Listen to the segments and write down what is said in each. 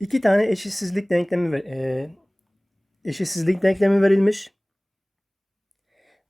İki tane eşitsizlik denklemi e, eşitsizlik denklemi verilmiş.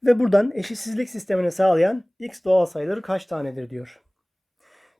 Ve buradan eşitsizlik sistemini sağlayan x doğal sayıları kaç tanedir diyor.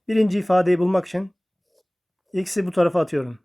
Birinci ifadeyi bulmak için x'i bu tarafa atıyorum.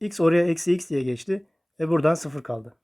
x oraya eksi x diye geçti ve buradan sıfır kaldı.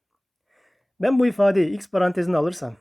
Ben bu ifadeyi x parantezine alırsam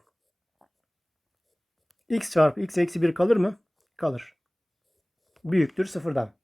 x çarpı x eksi 1 kalır mı? Kalır. Büyüktür sıfırdan.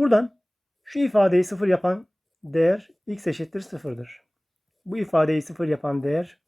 Buradan şu ifadeyi sıfır yapan değer x eşittir sıfırdır. Bu ifadeyi sıfır yapan değer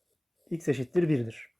x eşittir 1'dir.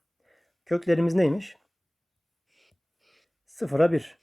Köklerimiz neymiş? Sıfıra 1.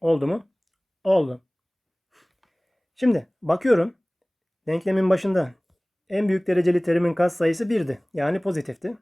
Oldu mu? Oldu. Şimdi bakıyorum. Denklemin başında en büyük dereceli terimin katsayısı 1'di. Yani pozitifti.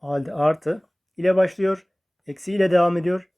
O halde artı ile başlıyor. Eksi ile devam ediyor.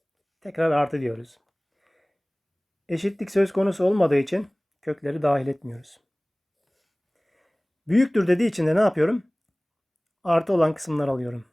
Tekrar artı diyoruz. Eşitlik söz konusu olmadığı için kökleri dahil etmiyoruz. Büyüktür dediği için de ne yapıyorum? Artı olan kısımlar alıyorum.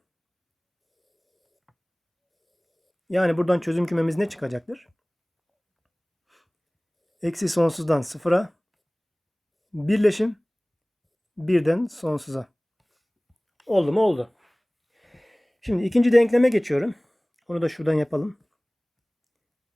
Yani buradan çözüm kümemiz ne çıkacaktır? Eksi sonsuzdan sıfıra birleşim birden sonsuza. Oldu mu? Oldu. Şimdi ikinci denkleme geçiyorum. Onu da şuradan yapalım.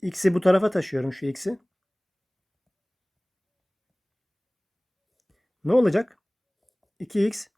X'i bu tarafa taşıyorum şu x'i. Ne olacak? 2x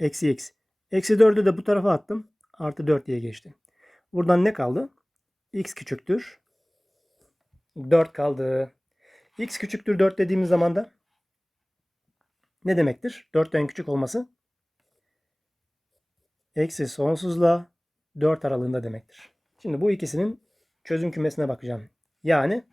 eksi x. Eksi 4'ü de bu tarafa attım. Artı 4 diye geçti. Buradan ne kaldı? x küçüktür. 4 kaldı. x küçüktür 4 dediğimiz zaman da ne demektir? 4'ten küçük olması eksi sonsuzla 4 aralığında demektir. Şimdi bu ikisinin çözüm kümesine bakacağım. Yani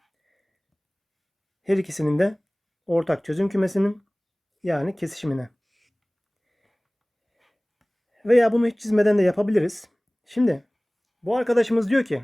her ikisinin de ortak çözüm kümesinin yani kesişimine. Veya bunu hiç çizmeden de yapabiliriz. Şimdi bu arkadaşımız diyor ki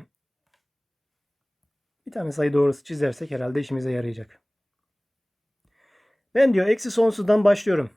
bir tane sayı doğrusu çizersek herhalde işimize yarayacak. Ben diyor eksi sonsuzdan başlıyorum.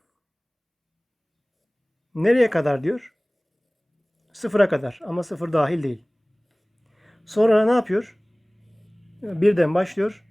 Nereye kadar diyor? Sıfıra kadar ama sıfır dahil değil. Sonra ne yapıyor? Birden başlıyor.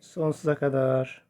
Sonsuza kadar.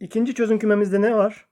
İkinci çözüm kümemizde ne var?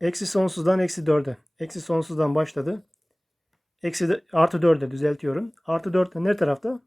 Eksi sonsuzdan eksi 4'e. Eksi sonsuzdan başladı. Eksi de, artı 4'e düzeltiyorum. Artı 4 de ne tarafta?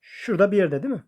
Şurada bir yerde değil mi?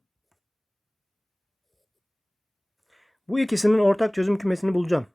Bu ikisinin ortak çözüm kümesini bulacağım.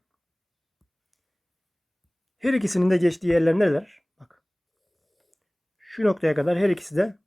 Her ikisinin de geçtiği yerler neler? Şu noktaya kadar her ikisi de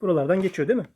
buralardan geçiyor değil mi?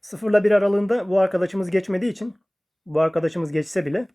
0 ile 1 aralığında bu arkadaşımız geçmediği için bu arkadaşımız geçse bile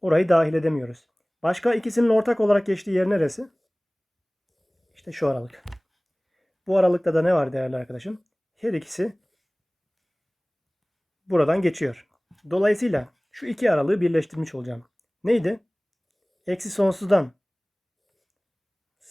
orayı dahil edemiyoruz. Başka ikisinin ortak olarak geçtiği yer neresi? İşte şu aralık. Bu aralıkta da ne var değerli arkadaşım? Her ikisi buradan geçiyor. Dolayısıyla şu iki aralığı birleştirmiş olacağım. Neydi? Eksi sonsuzdan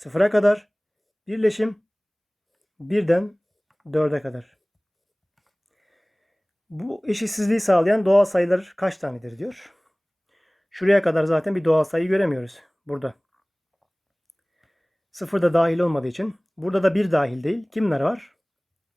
sıfıra kadar birleşim birden dörde kadar. Bu eşitsizliği sağlayan doğal sayılar kaç tanedir diyor. Şuraya kadar zaten bir doğal sayı göremiyoruz burada. Sıfır da dahil olmadığı için. Burada da bir dahil değil. Kimler var?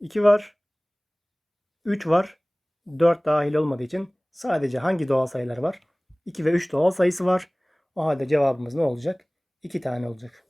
2 var. 3 var. 4 dahil olmadığı için sadece hangi doğal sayılar var? 2 ve 3 doğal sayısı var. O halde cevabımız ne olacak? 2 tane olacak.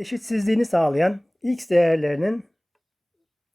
Eşitsizliğini sağlayan x değerlerinin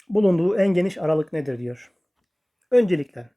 bulunduğu en geniş aralık nedir diyor. Öncelikle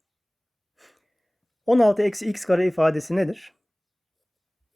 16 eksi x kare ifadesi nedir?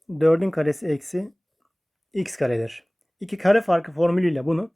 4'ün karesi eksi x karedir. İki kare farkı formülüyle bunu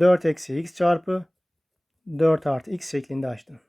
4 eksi x çarpı 4 artı x şeklinde açtım.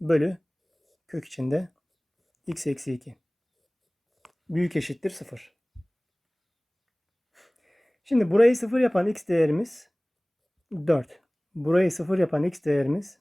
Bölü kök içinde x eksi 2. Büyük eşittir 0. Şimdi burayı 0 yapan x değerimiz 4. Burayı 0 yapan x değerimiz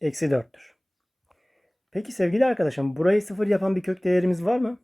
eksi 4'tür. Peki sevgili arkadaşım burayı 0 yapan bir kök değerimiz var mı?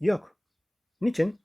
Yok. Niçin?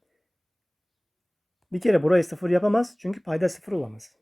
Bir kere burayı 0 yapamaz çünkü payda 0 olamaz.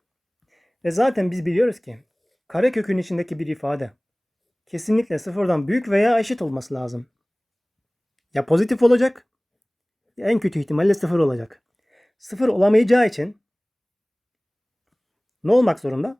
Ve zaten biz biliyoruz ki kare kökün içindeki bir ifade kesinlikle sıfırdan büyük veya eşit olması lazım. Ya pozitif olacak ya en kötü ihtimalle sıfır olacak. Sıfır olamayacağı için ne olmak zorunda?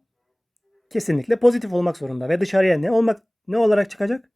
Kesinlikle pozitif olmak zorunda ve dışarıya ne olmak ne olarak çıkacak?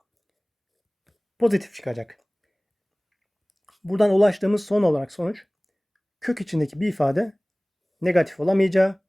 Pozitif çıkacak. Buradan ulaştığımız son olarak sonuç kök içindeki bir ifade negatif olamayacağı,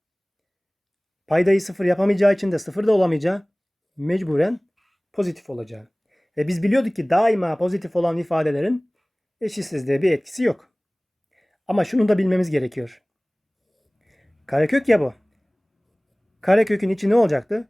paydayı sıfır yapamayacağı için de sıfır da olamayacağı mecburen pozitif olacağı. Ve biz biliyorduk ki daima pozitif olan ifadelerin eşitsizliğe bir etkisi yok. Ama şunu da bilmemiz gerekiyor. Karekök ya bu. Karekökün içi ne olacaktı?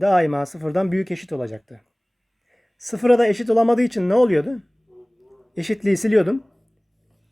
Daima sıfırdan büyük eşit olacaktı. Sıfıra da eşit olamadığı için ne oluyordu? Eşitliği siliyordum.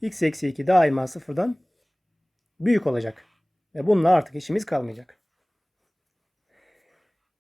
x eksi 2 daima sıfırdan büyük olacak. Ve bununla artık işimiz kalmayacak.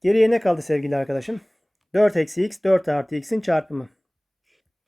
Geriye ne kaldı sevgili arkadaşım? 4 eksi x 4 artı x'in çarpımı.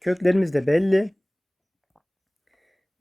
Köklerimiz de belli.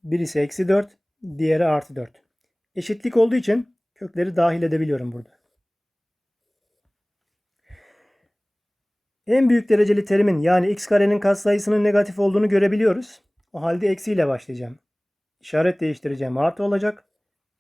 Birisi eksi 4, diğeri artı 4. Eşitlik olduğu için kökleri dahil edebiliyorum burada. En büyük dereceli terimin yani x karenin katsayısının negatif olduğunu görebiliyoruz. O halde eksiyle başlayacağım. İşaret değiştireceğim. Artı olacak.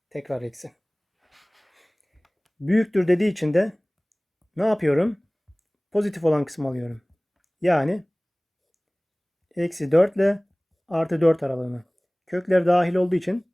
Tekrar eksi. Büyüktür dediği için de ne yapıyorum? Pozitif olan kısmı alıyorum. Yani eksi 4 ile artı 4 aralığını. Kökler dahil olduğu için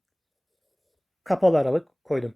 kapalı aralık koydum.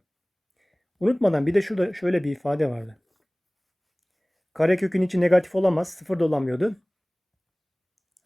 Unutmadan bir de şurada şöyle bir ifade vardı. Karekökün içi negatif olamaz. Sıfır da olamıyordu.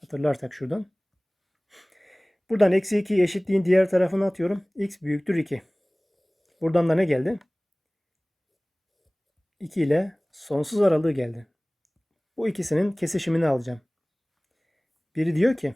Hatırlarsak şuradan. Buradan eksi 2'yi eşitliğin diğer tarafına atıyorum. x büyüktür 2. Buradan da ne geldi? 2 ile sonsuz aralığı geldi. Bu ikisinin kesişimini alacağım. Biri diyor ki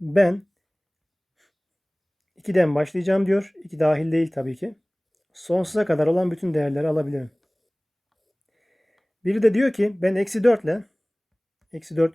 ben 2'den başlayacağım diyor. 2 dahil değil tabii ki. Sonsuza kadar olan bütün değerleri alabilirim. Biri de diyor ki ben eksi 4 ile eksi 4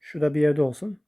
şurada bir yerde olsun.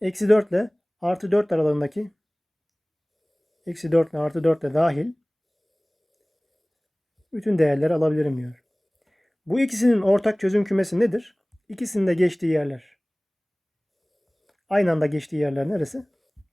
Eksi 4 ile artı 4 aralığındaki eksi 4 ile artı 4 ile dahil bütün değerleri alabilirim diyor. Bu ikisinin ortak çözüm kümesi nedir? İkisinin de geçtiği yerler. Aynı anda geçtiği yerler neresi?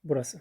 Burası.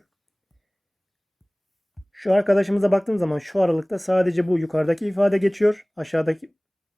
Şu arkadaşımıza baktığım zaman şu aralıkta sadece bu yukarıdaki ifade geçiyor. Aşağıdaki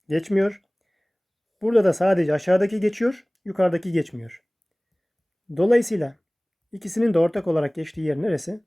geçmiyor. Burada da sadece aşağıdaki geçiyor. Yukarıdaki geçmiyor. Dolayısıyla ikisinin de ortak olarak geçtiği yer neresi?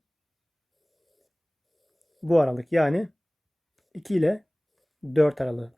Bu aralık yani 2 ile 4 aralığı.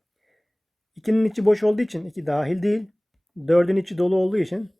2'nin içi boş olduğu için 2 dahil değil. 4'ün içi dolu olduğu için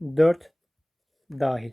4 dahil.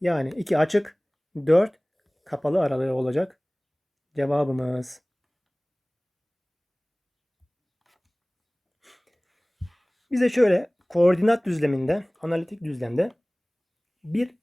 Yani 2 açık, 4 kapalı aralığı olacak cevabımız. Bize şöyle koordinat düzleminde, analitik düzlemde bir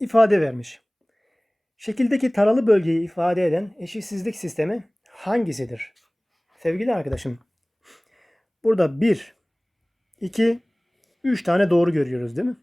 ifade vermiş. Şekildeki taralı bölgeyi ifade eden eşitsizlik sistemi hangisidir? Sevgili arkadaşım, burada 1, 2, 3 tane doğru görüyoruz değil mi?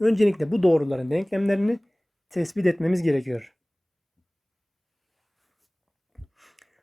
Öncelikle bu doğruların denklemlerini tespit etmemiz gerekiyor.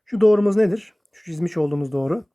Şu doğrumuz nedir? Şu çizmiş olduğumuz doğru.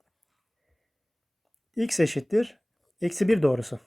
x eşittir. Eksi 1 doğrusu.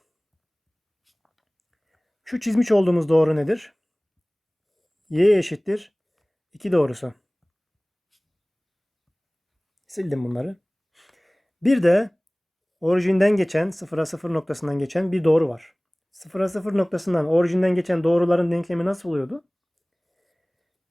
Şu çizmiş olduğumuz doğru nedir? y eşittir. 2 doğrusu. Sildim bunları. Bir de orijinden geçen, sıfıra sıfır noktasından geçen bir doğru var. Sıfıra sıfır noktasından orijinden geçen doğruların denklemi nasıl oluyordu?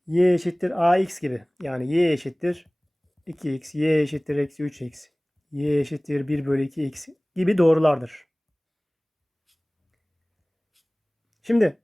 y eşittir ax gibi. Yani y eşittir 2x, y eşittir eksi 3x, y eşittir 1 bölü 2x gibi doğrulardır. Şimdi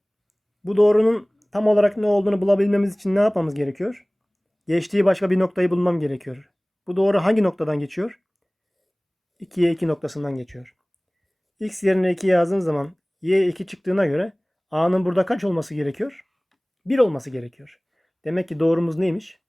bu doğrunun tam olarak ne olduğunu bulabilmemiz için ne yapmamız gerekiyor? Geçtiği başka bir noktayı bulmam gerekiyor. Bu doğru hangi noktadan geçiyor? 2'ye 2 noktasından geçiyor. x yerine 2 yazdığım zaman y 2 çıktığına göre a'nın burada kaç olması gerekiyor? 1 olması gerekiyor. Demek ki doğrumuz neymiş?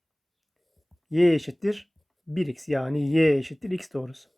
y eşittir 1x yani y eşittir x doğrusu.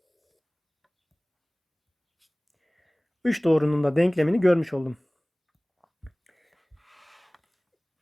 3 doğrunun da denklemini görmüş oldum.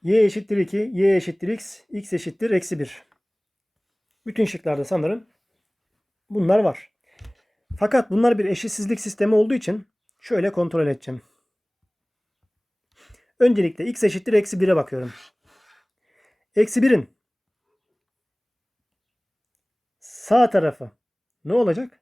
y eşittir 2, y eşittir x, x eşittir eksi 1. Bütün şıklarda sanırım Bunlar var. Fakat bunlar bir eşitsizlik sistemi olduğu için şöyle kontrol edeceğim. Öncelikle x eşittir eksi 1'e bakıyorum. Eksi 1'in sağ tarafı ne olacak?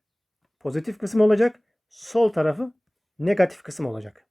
Pozitif kısım olacak. Sol tarafı negatif kısım olacak.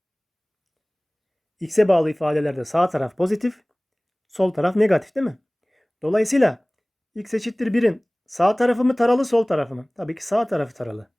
X'e bağlı ifadelerde sağ taraf pozitif, sol taraf negatif değil mi? Dolayısıyla x eşittir 1'in sağ tarafı mı taralı, sol tarafı mı? Tabii ki sağ tarafı taralı.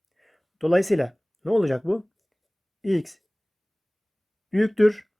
Dolayısıyla ne olacak bu? x büyüktür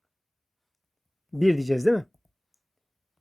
1 diyeceğiz değil mi?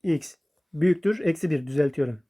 x büyüktür eksi 1 düzeltiyorum.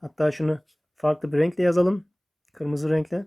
Hatta şunu farklı bir renkle yazalım. Kırmızı renkle.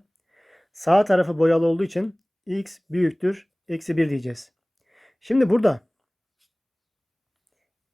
Sağ tarafı boyalı olduğu için x büyüktür eksi 1 diyeceğiz. Şimdi burada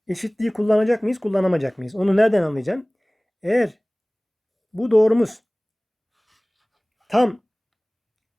eşitliği kullanacak mıyız, kullanamayacak mıyız? Onu nereden anlayacağım? Eğer bu doğrumuz tam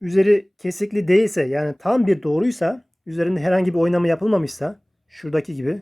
üzeri kesikli değilse yani tam bir doğruysa üzerinde herhangi bir oynama yapılmamışsa şuradaki gibi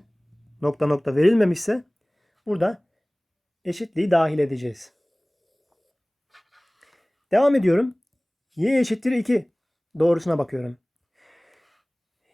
nokta nokta verilmemişse burada eşitliği dahil edeceğiz. Devam ediyorum. Y eşittir 2 doğrusuna bakıyorum.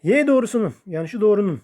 Y doğrusunun yani şu doğrunun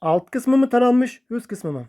alt kısmı mı taranmış üst kısmı mı?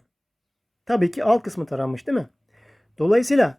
Tabii ki alt kısmı taranmış değil mi? Dolayısıyla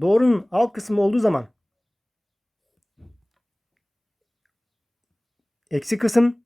doğrunun alt kısmı olduğu zaman eksi kısım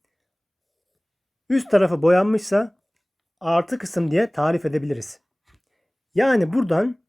üst tarafı boyanmışsa artı kısım diye tarif edebiliriz. Yani buradan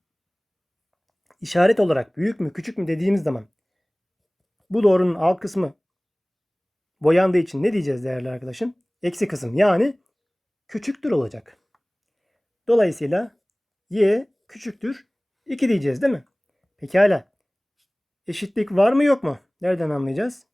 işaret olarak büyük mü küçük mü dediğimiz zaman bu doğrunun alt kısmı boyandığı için ne diyeceğiz değerli arkadaşım? Eksi kısım yani küçüktür olacak. Dolayısıyla y küçüktür 2 diyeceğiz değil mi? Pekala. Eşitlik var mı yok mu? Nereden anlayacağız?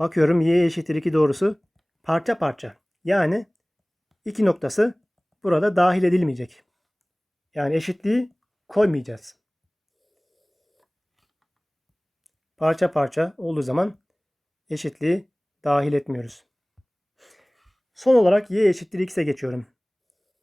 Bakıyorum y eşittir 2 doğrusu parça parça. Yani iki noktası burada dahil edilmeyecek. Yani eşitliği koymayacağız. Parça parça olduğu zaman eşitliği dahil etmiyoruz. Son olarak y eşittir x'e geçiyorum.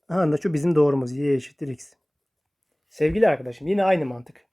Aha da şu bizim doğrumuz y eşittir x. Sevgili arkadaşım yine aynı mantık.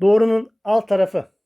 Doğrunun alt tarafı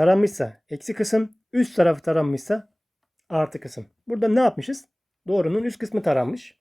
taranmışsa eksi kısım, üst tarafı taranmışsa artı kısım. Burada ne yapmışız? Doğrunun üst kısmı taranmış.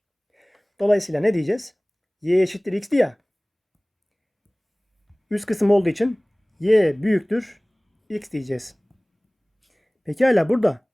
Dolayısıyla ne diyeceğiz? y eşittir x'ti ya. Üst kısım olduğu için y büyüktür x diyeceğiz. Pekala burada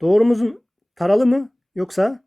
doğrumuzun taralı mı yoksa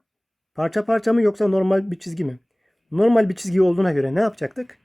parça parça mı yoksa normal bir çizgi mi? Normal bir çizgi olduğuna göre ne yapacaktık?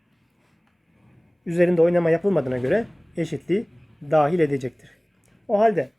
Üzerinde oynama yapılmadığına göre eşitliği dahil edecektir. O halde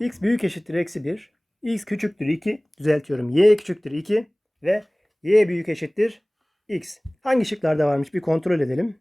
x büyük eşittir eksi 1, x küçüktür 2, düzeltiyorum y küçüktür 2 ve y büyük eşittir x. Hangi şıklarda varmış bir kontrol edelim.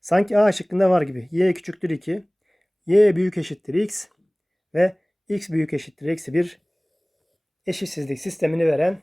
Sanki A şıkkında var gibi. Y küçüktür 2. Y büyük eşittir X. Ve X büyük eşittir eksi 1. Eşitsizlik sistemini veren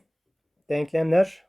denklemler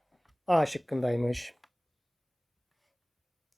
A şıkkındaymış.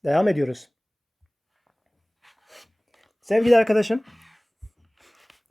Devam ediyoruz. Sevgili arkadaşım.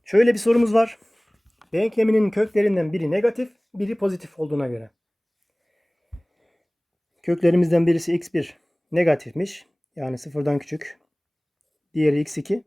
Şöyle bir sorumuz var. Denkleminin köklerinden biri negatif, biri pozitif olduğuna göre. Köklerimizden birisi x1 negatifmiş. Yani sıfırdan küçük. Diğeri x2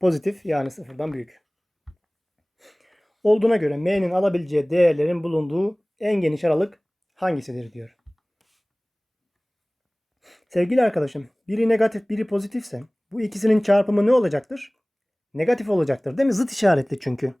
pozitif yani sıfırdan büyük. Olduğuna göre m'nin alabileceği değerlerin bulunduğu en geniş aralık hangisidir diyor. Sevgili arkadaşım, biri negatif, biri pozitifse bu ikisinin çarpımı ne olacaktır? Negatif olacaktır değil mi? Zıt işaretli çünkü.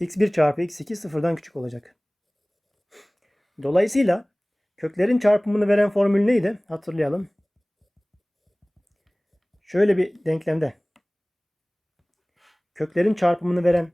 x1 çarpı x2 sıfırdan küçük olacak. Dolayısıyla Köklerin çarpımını veren formül neydi? Hatırlayalım. Şöyle bir denklemde. Köklerin çarpımını veren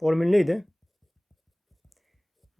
formül neydi?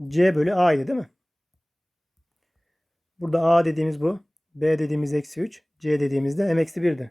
C bölü A'ydı değil mi? Burada A dediğimiz bu. B dediğimiz eksi 3. C dediğimiz de M eksi 1'di.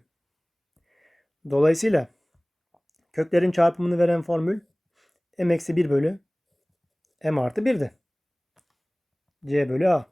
Dolayısıyla köklerin çarpımını veren formül M eksi 1 bölü M artı 1'di. C bölü A.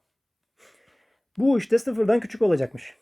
Bu işte sıfırdan küçük olacakmış.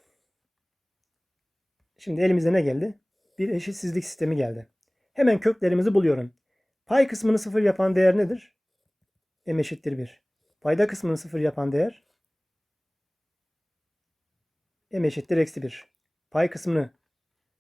Şimdi elimizde ne geldi? Bir eşitsizlik sistemi geldi. Hemen köklerimizi buluyorum. Pay kısmını sıfır yapan değer nedir? M eşittir 1. Payda kısmını sıfır yapan değer m eşittir eksi 1. Pay kısmını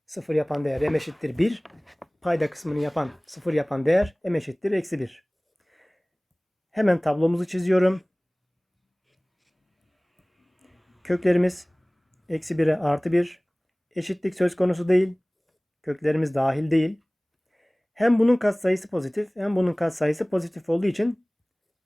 0 yapan değer m eşittir 1. Payda kısmını yapan 0 yapan değer m eşittir eksi 1. Hemen tablomuzu çiziyorum. Köklerimiz eksi 1'e artı 1. Eşitlik söz konusu değil. Köklerimiz dahil değil. Hem bunun katsayısı pozitif hem bunun katsayısı pozitif olduğu için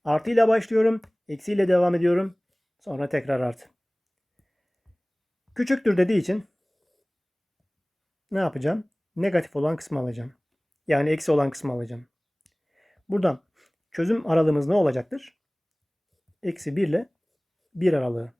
artı ile başlıyorum. Eksi ile devam ediyorum. Sonra tekrar artı. Küçüktür dediği için ne yapacağım? Negatif olan kısmı alacağım. Yani eksi olan kısmı alacağım. Buradan çözüm aralığımız ne olacaktır? Eksi 1 ile 1 aralığı.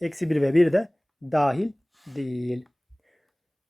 Eksi 1 ve 1 de dahil değil.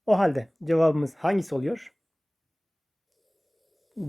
O halde cevabımız hangisi oluyor?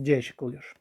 C şık oluyor.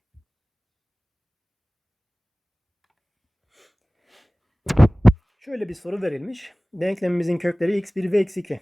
Şöyle bir soru verilmiş. Denklemimizin kökleri x1 ve x2.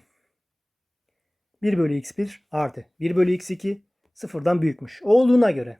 1 bölü x1 artı 1 bölü x2 sıfırdan büyükmüş. Olduğuna göre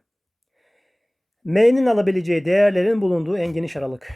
m'nin alabileceği değerlerin bulunduğu en geniş aralık.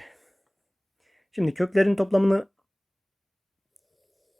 Şimdi köklerin toplamını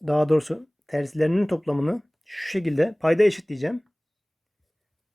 daha doğrusu terslerinin toplamını şu şekilde payda eşitleyeceğim.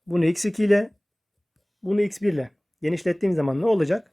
Bunu x2 ile bunu x1 ile genişlettiğim zaman ne olacak?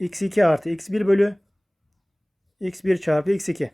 x2 artı x1 bölü x1 çarpı x2.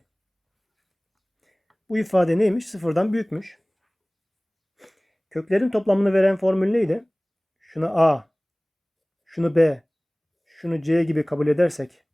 Bu ifade neymiş? Sıfırdan büyükmüş. Köklerin toplamını veren formül neydi? Şunu a, şunu b, şunu c gibi kabul edersek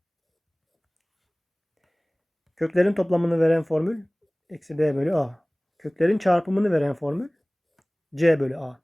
köklerin toplamını veren formül eksi b bölü a. Köklerin çarpımını veren formül c bölü a.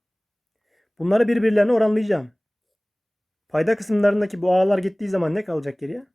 Bunları birbirlerine oranlayacağım. Payda kısımlarındaki bu a'lar gittiği zaman ne kalacak geriye?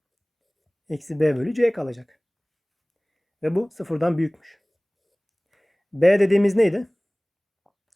Eksi b bölü c kalacak. Ve bu sıfırdan büyükmüş. b dediğimiz neydi?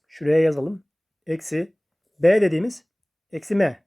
Şuraya yazalım. Eksi b dediğimiz eksi m.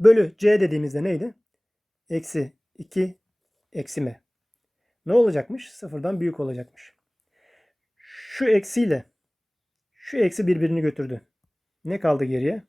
Bölü c dediğimizde neydi? Eksi 2 eksi m. Ne olacakmış? Sıfırdan büyük olacakmış. Şu eksiyle şu eksi birbirini götürdü. Ne kaldı geriye?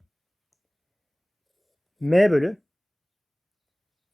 m bölü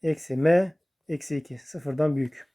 eksi m eksi 2 sıfırdan büyük.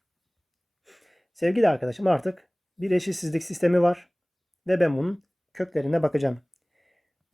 Sevgili arkadaşım artık bir eşitsizlik sistemi var ve ben bunun köklerine bakacağım.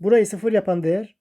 Burayı sıfır yapan değer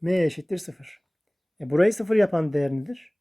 m eşittir sıfır. E burayı sıfır yapan değer nedir?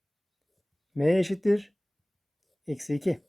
m eşittir eksi 2.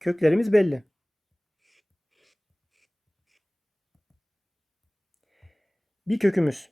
Köklerimiz belli. Bir kökümüz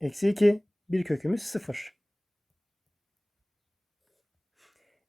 eksi 2, bir kökümüz 0.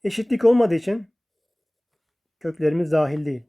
Eşitlik olmadığı için köklerimiz dahil değil.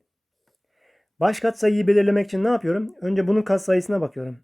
Baş katsayıyı belirlemek için ne yapıyorum? Önce bunun katsayısına bakıyorum.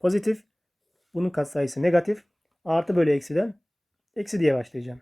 Pozitif, bunun katsayısı negatif, artı bölü eksiden eksi diye başlayacağım.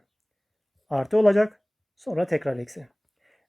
Artı olacak, sonra tekrar eksi.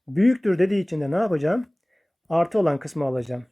Büyüktür dediği için de ne yapacağım? Artı olan kısmı alacağım.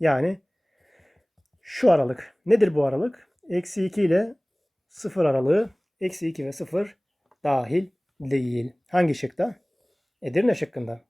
Yani şu aralık. Nedir bu aralık? Eksi 2 ile 0 aralığı. Eksi 2 ve 0 dahil değil. Hangi şıkta? Edirne şıkkında.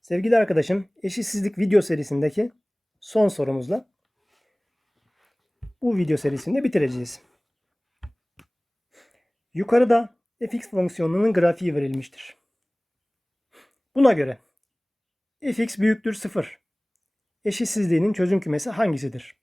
Sevgili arkadaşım, eşitsizlik video serisindeki son sorumuzla bu video serisini de bitireceğiz. Yukarıda fx fonksiyonunun grafiği verilmiştir. Buna göre fx büyüktür 0 eşitsizliğinin çözüm kümesi hangisidir?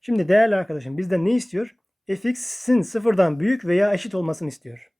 Şimdi değerli arkadaşım bizden ne istiyor? fx'in sıfırdan büyük veya eşit olmasını istiyor.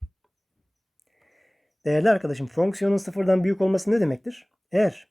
Değerli arkadaşım fonksiyonun sıfırdan büyük olması ne demektir? Eğer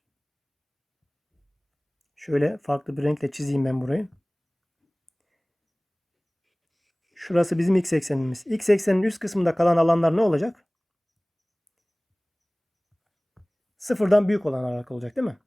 şöyle farklı bir renkle çizeyim ben burayı. Şurası bizim x eksenimiz. X eksenin üst kısmında kalan alanlar ne olacak? Sıfırdan büyük olan aralık olacak değil mi?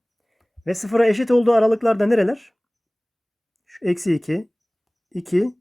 Ve sıfıra eşit olduğu aralıklarda nereler? Şu eksi 2, 2,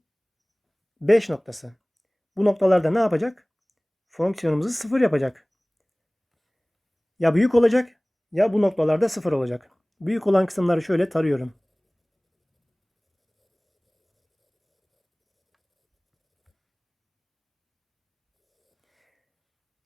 5 noktası. Bu noktalarda ne yapacak? Fonksiyonumuzu sıfır yapacak. Ya büyük olacak ya bu noktalarda sıfır olacak. Büyük olan kısımları şöyle tarıyorum.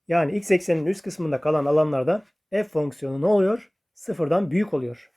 Yani x ekseninin üst kısmında kalan alanlarda f fonksiyonu ne oluyor? Sıfırdan büyük oluyor.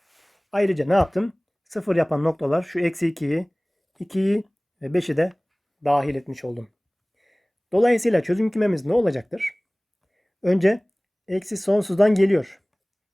Ayrıca ne yaptım? Sıfır yapan noktalar şu eksi 2'yi, 2'yi ve 5'i de dahil etmiş oldum. Dolayısıyla çözüm kümemiz ne olacaktır? Önce eksi sonsuzdan geliyor.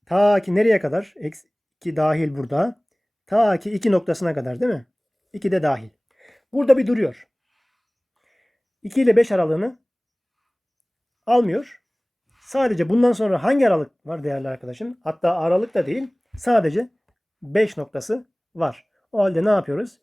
Ta ki nereye kadar? Eksi 2 dahil burada. Ta ki 2 noktasına kadar değil mi? 2 de dahil. Burada bir duruyor. 2 ile 5 aralığını almıyor. Sadece bundan sonra hangi aralık var değerli arkadaşım? Hatta aralık da değil. Sadece 5 noktası var. O halde ne yapıyoruz?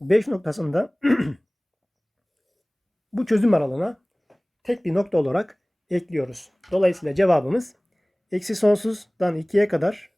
5 noktasında bu çözüm aralığına tek bir nokta olarak ekliyoruz. Dolayısıyla cevabımız eksi sonsuzdan 2'ye kadar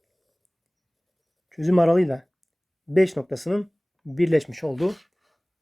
çözüm aralığıyla 5 noktasının birleşmiş olduğu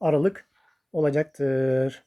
aralık olacaktır.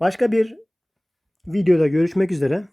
Başka bir videoda görüşmek üzere.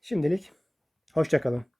Şimdilik hoşçakalın.